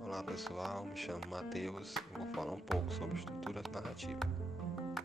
Olá pessoal, me chamo Matheus e vou falar um pouco sobre estrutura narrativa,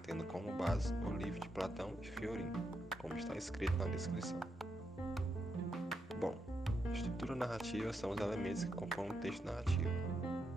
tendo como base o livro de Platão e Fiorin, como está escrito na descrição. Bom, estrutura narrativa são os elementos que compõem um texto narrativo.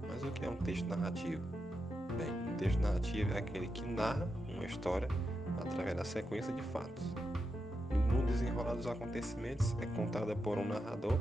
Mas o que é um texto narrativo? Bem, um texto narrativo é aquele que narra uma história através da sequência de fatos. No desenrolar dos acontecimentos é contada por um narrador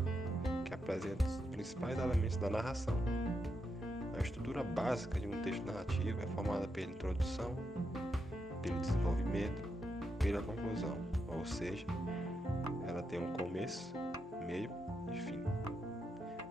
que apresenta os principais elementos da narração. A estrutura básica de um texto narrativo é formada pela introdução, pelo desenvolvimento, pela conclusão, ou seja, ela tem um começo, meio e fim.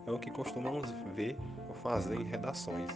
É o que costumamos ver ou fazer em redações.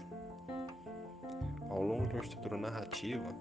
Ao longo de uma estrutura narrativa,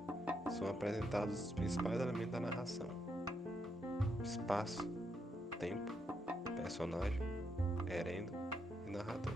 são apresentados os principais elementos da narração: espaço, tempo, personagem, herendo e narrador.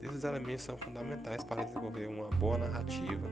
Esses elementos são fundamentais para desenvolver uma boa narrativa,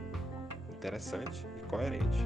interessante e coerente.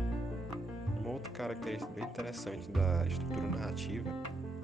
Uma outra característica bem interessante da estrutura narrativa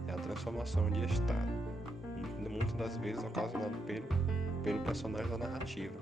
é a transformação de estado, muitas das vezes ocasionado pelo, pelo personagem da narrativa,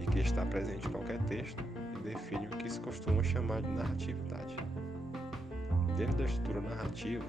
e que está presente em qualquer texto e define o que se costuma chamar de narratividade. Dentro da estrutura narrativa,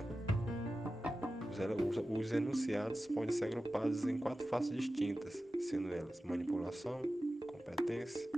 os enunciados podem ser agrupados em quatro faces distintas, sendo elas manipulação, competência,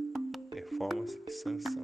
performance e sanção.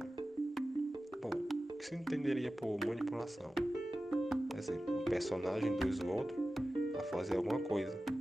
Bom, o que se entenderia por manipulação? Exemplo, um personagem induz o outro a fazer alguma coisa.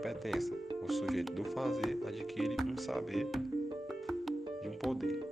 Competência, o sujeito do fazer adquire um saber e um poder.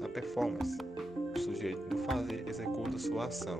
Na performance, o sujeito do fazer executa sua ação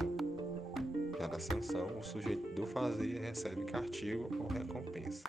já na sanção, o sujeito do fazer recebe castigo ou recompensa.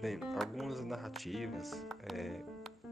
Bem, algumas narrativas é,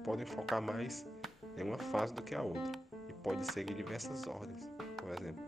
podem focar mais em uma fase do que a outra e pode seguir diversas ordens. Por exemplo,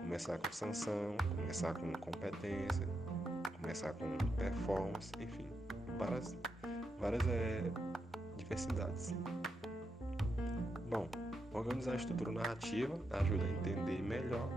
começar com sanção, começar com competência, começar com performance, enfim, várias, várias é, diversidades. Bom, organizar a estrutura narrativa ajuda a entender melhor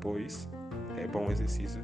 pois é bom exercício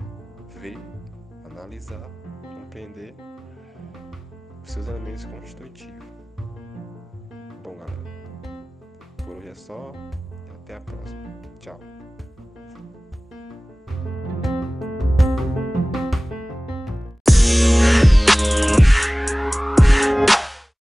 ver, analisar, compreender os seus elementos constitutivos. Bom, galera, por hoje é só até a próxima. Tchau.